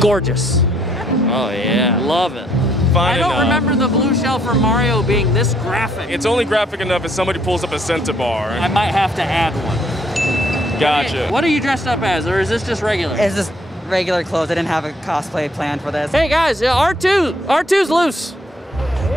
Gorgeous. Oh yeah, love it. Fine I don't enough. remember the blue shell for Mario being this graphic. It's only graphic enough if somebody pulls up a center bar. I might have to add one. Gotcha. What are you dressed up as, or is this just regular? It's just regular clothes. I didn't have a cosplay plan for this. Hey guys, R2, R2's loose.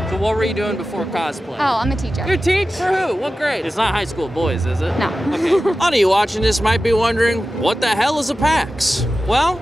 So what were you doing before cosplay? Oh, I'm a teacher. You teach for who? What grade? It's not high school boys, is it? No. Okay. A lot of you watching this might be wondering, what the hell is a PAX? Well,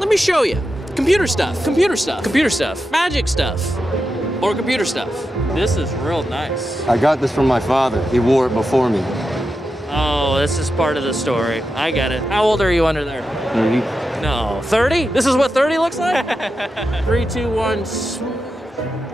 let me show you. Computer stuff, computer stuff, computer stuff, magic stuff, or computer stuff. This is real nice. I got this from my father. He wore it before me. Oh, this is part of the story. I get it. How old are you under there? 30. No. 30? This is what 30 looks like? Three, two, one, sm-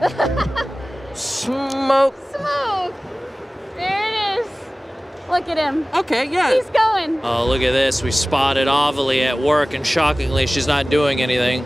smoke. Smoke. There it is. Look at him. Okay, yeah. He's going. Oh, look at this. We spotted Ovilee at work, and shockingly, she's not doing anything.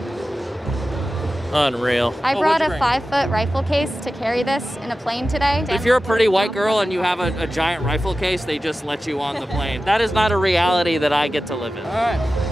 Unreal. I Oh, brought what'd a bring? five foot rifle case to carry this in a plane today. If you're a pretty white girl and you have a, a giant rifle case, they just let you on the plane. that is not a reality that I get to live in. All right.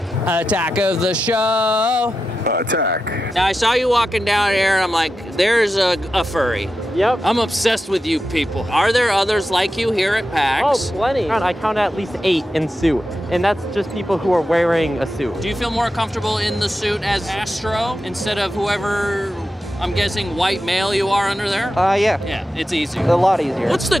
Attack of the show. Attack. Now I saw you walking down here, and I'm like, there's a, a furry. Yep. I'm obsessed with you people. Are there others like you here at PAX? Oh, plenty. I count at least eight in suit, and that's just people who are wearing a suit. Do you feel more comfortable in the suit as Astro instead of whoever, I'm guessing, white male you are under there? Uh, yeah. Yeah, it's easier. A lot easier. What's the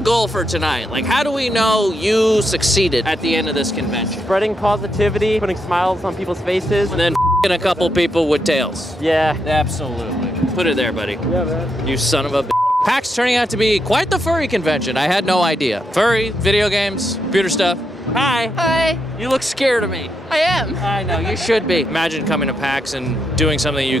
goal for tonight? Like, how do we know you succeeded at the end of this convention? Spreading positivity, putting smiles on people's faces. And then f***ing a couple people with tails. Yeah. Absolutely. Put it there, buddy. Yeah, man. You son of a b- PAX turning out to be quite the furry convention. I had no idea. Furry, video games, computer stuff. Hi. Hi. You look scared of me. I am. I know, you should be. Imagine coming to PAX and doing something you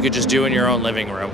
could just do in your own living room.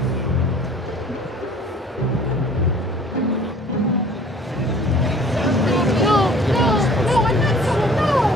No, no,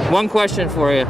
no, One question for you.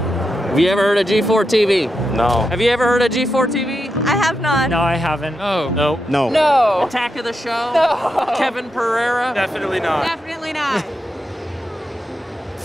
Have you ever heard of G4 TV? No. Have you ever heard of G4 TV? I have not. No, I haven't. Oh. No. No. No. Attack of the Show? No. Kevin Pereira? Definitely not. Definitely not.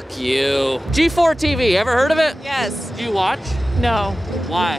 Fuck you. G4 TV, ever heard of it? yes. Do you watch? No. Why?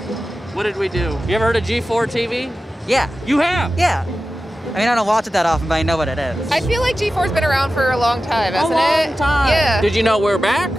What did we do? You ever heard of G4 TV? Yeah, You have? yeah. I mean, I don't watch it that often, but I know what it is. I feel like G4's been around for a long time, hasn't it? A long it? time. Yeah. Did you know we're back?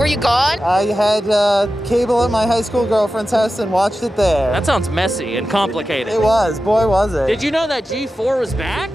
Were you gone? I had uh, cable at my high school girlfriend's house and watched it there. That sounds messy and complicated. it was, boy, was it. Did you know that G4 was back?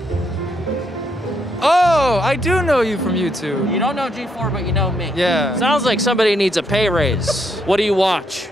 Oh, I do know you from YouTube. You don't know G4, but you know me. Yeah. Sounds like somebody needs a pay raise. what do you watch?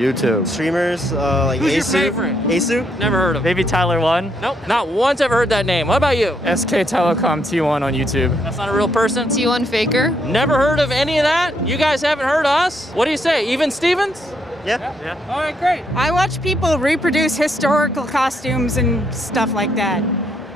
YouTube. Streamers uh, like Who's your Asu. favorite? Asu? Never heard of him. Maybe Tyler One. Nope, not once ever heard that name. What about you? SK Telecom T1 on YouTube. That's not a real person? T1 Faker. Never heard of any of that? You guys haven't heard of us? What do you say? Even Stevens? Yeah. Yeah. All right, great. I watch people reproduce historical costumes and stuff like that.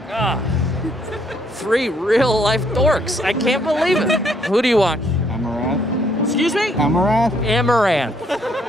Ah. Three real life dorks. I can't believe it. Who do you watch? Amouranth. Excuse me? Amouranth? Amouranth.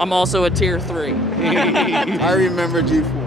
I'm also a tier three. I remember G4.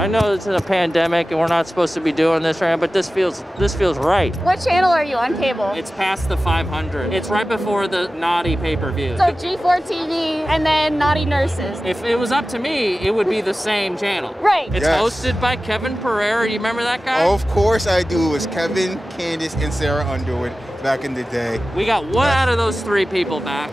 I know it's in a pandemic and we're not supposed to be doing this right now, but this feels this feels right. What channel are you on cable? It's past the 500. It's right before the naughty pay-per-view. So G4 TV and then Naughty Nurses. If it was up to me, it would be the same channel. Right. It's Yes. hosted by Kevin Pereira. You remember that guy? Of course I do. It was Kevin, Candace, and Sarah Underwood back in the day. We got one out of those three people back.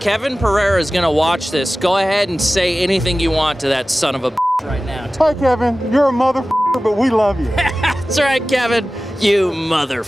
Kevin Pereira is gonna watch this. Go ahead and say anything you want to that son of a right now. Hi, Kevin. You're a motherfucker, but we love you. That's right, Kevin. You mother.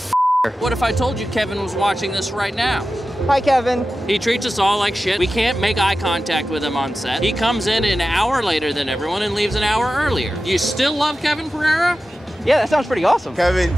What if I told you Kevin was watching this right now? Hi, Kevin. He treats us all like shit. We can't make eye contact with him on set. He comes in an hour later than everyone and leaves an hour earlier. You still love Kevin Pereira? Yeah, that sounds pretty awesome. Kevin,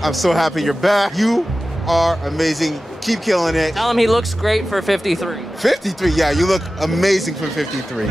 I'm so happy you're back. You are amazing. Keep killing it. Tell him he looks great for 53. 53, yeah, you look amazing for 53.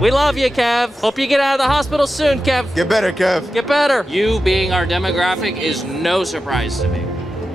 We love you, Kev. Hope you get out of the hospital soon, Kev. Get better, Kev. Get better. You being our demographic is no surprise to me.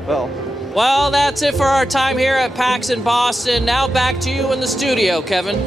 Well, Well, that's it for our time here at PAX in Boston. Now back to you in the studio, Kevin.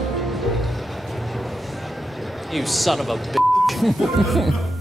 You son of a bitch.